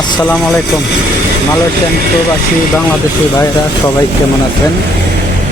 আসসালামু আলাইকুম। মালয়েশিয়ান প্রবাসী বাংলাদেশি ভাইরা সবাই কেমন আছেন?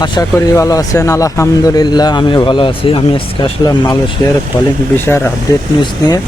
আশা করি ভালো আছেন, আলহামদুলিল্লাহ, আমিও ভালো আছি। আমি আজকে আসলাম মালয়েশিয়ার কলিং বিষয়ের আপডেট নিউজ নিয়ে।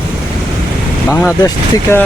বাংলাদেশ থেকে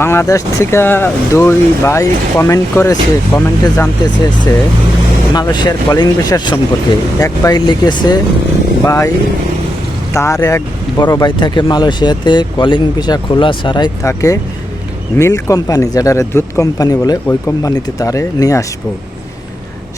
বাংলাদেশ থেকে দুই ভাই কমেন্ট করেছে কমেন্টে জানতে চেয়েছে মালয়েশিয়ার কলিং বিষয় সম্পর্কে। এক ভাই লিখেছে, ভাই তার এক বড় ভাই থাকে মালয়েশিয়াতে কলিং ভিসা খোলা ছাড়াই তাকে মিল্ক কোম্পানি, যেটারে দুধ কোম্পানি বলে, ওই কোম্পানিতে তারে নিয়ে আসব।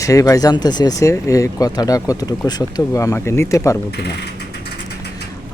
সেই ভাই জানতে চেয়েছে এই কথাটা কতটুকু সত্য বা আমাকে নিতে পারব কিনা?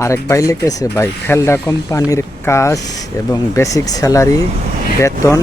আরেক ভাই লিখেছে, ভাই খেলডা কোম্পানির কাজ এবং বেসিক স্যালারি বেতন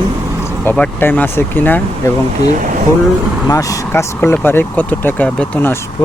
ওভার টাইম আছে কি না এবং কি ফুল মাস কাজ করলে পারে, কত টাকা বেতন আসব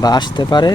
বা আসতে পারে?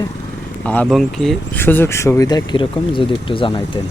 এবং কি সুযোগ সুবিধা কীরকম যদি একটু জানাইতেন?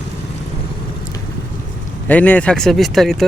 এই নিয়ে থাকছে বিস্তারিত।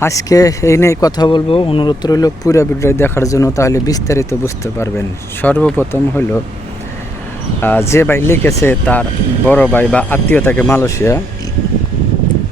আজকে এই নিয়ে কথা বলব। অনুরোধ রইল পুরো ভিডিও দেখার জন্য তাহলে বিস্তারিত বুঝতে পারবেন। সর্বপ্রথম আহ, যে ভাই লিখেছে তার বড় ভাই বা আত্মীয় তাকে মালয়েশিয়া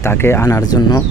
তাকে আনার জন্য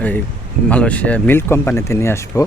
এই মালয়েশিয়া মিল্ক কোম্পানিতে নিয়ে আসব।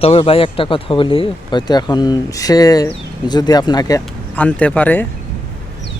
তবে ভাই একটা কথা বলি হয়তো এখন সে যদি আপনাকে আনতে পারে,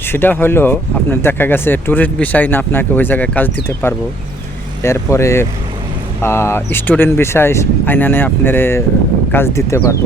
সেটা হলো আপনার দেখা গেছে ট্যুরিস্ট বিষয় না আপনাকে ওই জায়গায় কাজ দিতে পারব। এরপরে স্টুডেন্ট বিষয় আইনানে আপনার কাজ দিতে পারব।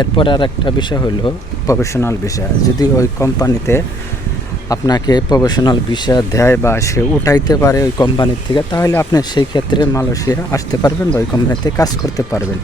এরপরে আর একটা বিষয় হলো প্রফেশনাল বিষয় যদি ওই কোম্পানিতে আপনাকে প্রফেশনাল বিষয় দেয় বা সে উঠাইতে পারে ওই কোম্পানির থেকে, তাহলে আপনি সেই ক্ষেত্রে মালয়েশিয়া আসতে পারবেন বা ওই কোম্পানিতে কাজ করতে পারবেন।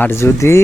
আর যদি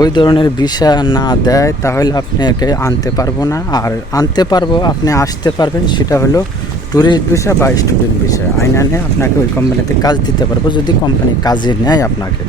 ওই ধরনের ভিসা না দেয়, তাহলে আপনাকে আনতে পারব না। আর আনতে পারব, আপনি আসতে পারবেন, সেটা হলো ট্যুরিস্ট ভিসা বা স্টুডেন্ট ভিসা আইনানে আপনাকে ওই কোম্পানিতে কাজ দিতে পারব, যদি কোম্পানি কাজে নেয় আপনাকে।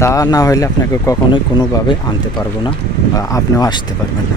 তা না হলে আপনাকে কখনোই কোনোভাবে আনতে পারব না বা আপনিও আসতে পারবেন না।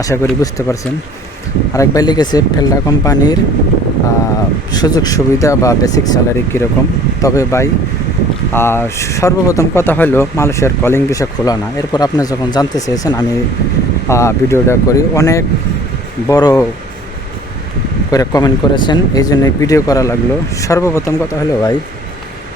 আশা করি বুঝতে পারছেন। আরেক ভাই লিখেছে ফেলডা কোম্পানির সুযোগ সুবিধা বা বেসিক স্যালারি কীরকম? তবে ভাই আর সর্বপ্রথম কথা হলো, মালয়েশিয়ার কলিং বিষয় খোলা না। এরপর আপনি যখন জানতে চেয়েছেন, আমি ভিডিওটা করি। অনেক বড় করে কমেন্ট করেছেন, এই জন্য ভিডিও করা লাগল। সর্বপ্রথম কথা হলো, ভাই,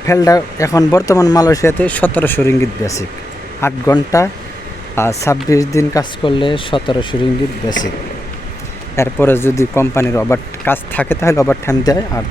ফেলডা এখন বর্তমান মালয়েশিয়াতে সতেরোশো রিঙ্গিত বেসিক আট ঘণ্টা আর ছাব্বিশ দিন কাজ করলে সতেরোশো রিঙ্গিত বেসিক এরপরে যদি কোম্পানির ওভার কাজ থাকে, তাহলে ওভার টাইম দেয়। আর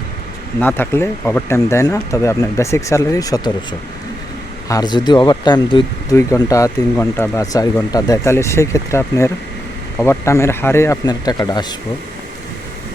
না থাকলে ওভার টাইম দেয় না, তবে আপনার বেসিক স্যালারি সতেরোশো। আর যদি ওভার টাইম দুই দুই ঘণ্টা, তিন ঘণ্টা বা চার ঘণ্টা দেয়, তাহলে সেই ক্ষেত্রে আপনার ওভার টাইমের হারে আপনার টাকাটা আসব।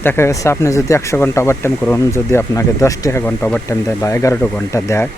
দেখা গেছে আপনি যদি একশো ঘণ্টা ওভার টাইম করুন, যদি আপনাকে দশ টাকা ঘণ্টা ওভার টাইম দেয় বা এগারোটা ঘণ্টা দেয়,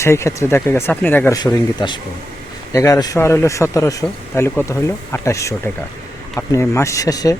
সেই ক্ষেত্রে দেখা গেছে আপনার এগারোশো রিঙ্গিত আসব। এগারোশো আর হলো সতেরোশো, তাহলে কত হলো আঠাশশো টাকা। আপনি মাস শেষে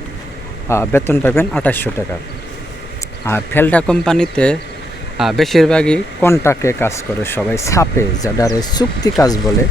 বেতন পাবেন আঠাশশো টাকা। আর ফেলডা কোম্পানিতে বেশিরভাগই কন্ট্রাক্টে কাজ করে সবাই, ছাপে, যাদারে চুক্তি কাজ বলে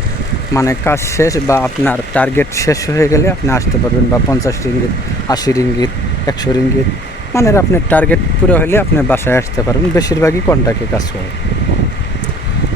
মানে কাজ শেষ বা আপনার টার্গেট শেষ হয়ে গেলে আপনি আসতে পারবেন বা পঞ্চাশ রিঙ্গিত, আশি রিঙ্গিত, একশো রিঙ্গিত মানে আপনার টার্গেট পুরো হলে আপনি বাসায় আসতে পারবেন, বেশিরভাগই কন্ট্রাক্টে কাজ করে।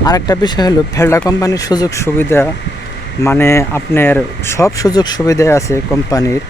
আরেকটা বিষয় হলো, ফেলডা কোম্পানির সুযোগ সুবিধা মানে আপনার সব সুযোগ সুবিধা আছে কোম্পানির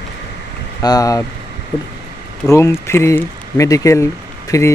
রুম ফ্রি মেডিকেল ফ্রি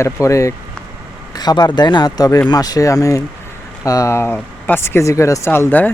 এরপরে খাবার দেয় না, তবে মাসে আমি পাঁচ কেজি করে চাল দেয়।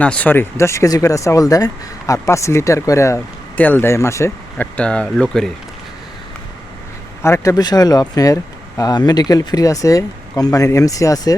না সরি দশ কেজি করে চাউল দেয় আর পাঁচ লিটার করে তেল দেয় মাসে একটা লোকেরই। আরেকটা বিষয় হলো আপনার মেডিকেল ফ্রি আছে কোম্পানির এমসি আছে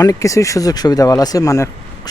অনেক কিছুই সুযোগ সুবিধা ভালো আছে মানে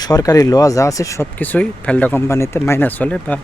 সরকারি ল যা আছে সব কিছুই ফেলডা কোম্পানিতে মাইনাস চলে বা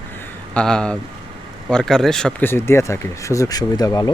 ওয়ার্কারের সব কিছু দিয়ে থাকে, সুযোগ সুবিধা ভালো।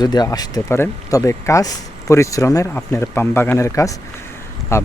যদি আসতে পারেন, তবে কাজ পরিশ্রমের, আপনার পাম বাগানের কাজ।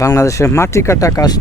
বাংলাদেশের মাটি কাটা কাজ,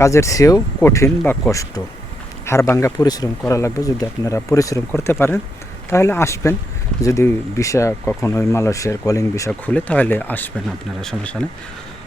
কাজের চেয়েও কঠিন বা কষ্ট। হাড় ভাঙ্গা পরিশ্রম করা লাগবে, যদি আপনারা পরিশ্রম করতে পারেন, তাহলে আসবেন। যদি ভিসা কখনোই মালয়েশিয়ার কলিং ভিসা খুলে, তাহলে আসবেন আপনারা সমস্যা নেই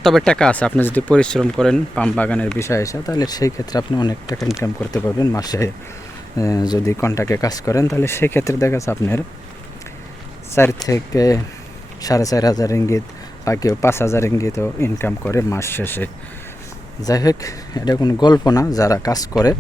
তবে টাকা আছে, আপনি যদি পরিশ্রম করেন, পাম বাগানের বিষয় এসে, তাহলে সেই ক্ষেত্রে আপনি অনেক টাকা ইনকাম করতে পারবেন মাসে। যদি কন্ট্রাক্টে কাজ করেন, তাহলে সেক্ষেত্রে দেখা যাচ্ছে আপনার চার থেকে সাড়ে চার হাজার ইঙ্গিত বা কেউ পাঁচ হাজার ইঙ্গিতও ইনকাম করে মাস শেষে। যাই হোক, এটা কোনো গল্প না, যারা কাজ করে,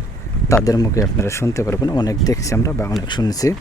তাদের মুখে আপনারা শুনতে পারবেন। অনেক দেখছি আমরা বা অনেক শুনছি।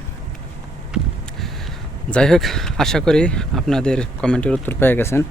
যাই হোক, আশা করি আপনাদের কমেন্টের উত্তর পেয়ে গেছেন।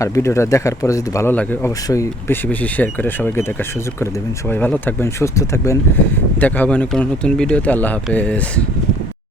আর ভিডিওটা দেখার পরে যদি ভালো লাগে, অবশ্যই বেশি বেশি শেয়ার করে সবাইকে দেখার সুযোগ করে দেবেন। সবাই ভালো থাকবেন, সুস্থ থাকবেন। দেখা হবে না কোনো নতুন ভিডিওতে। আল্লাহ হাফেজ।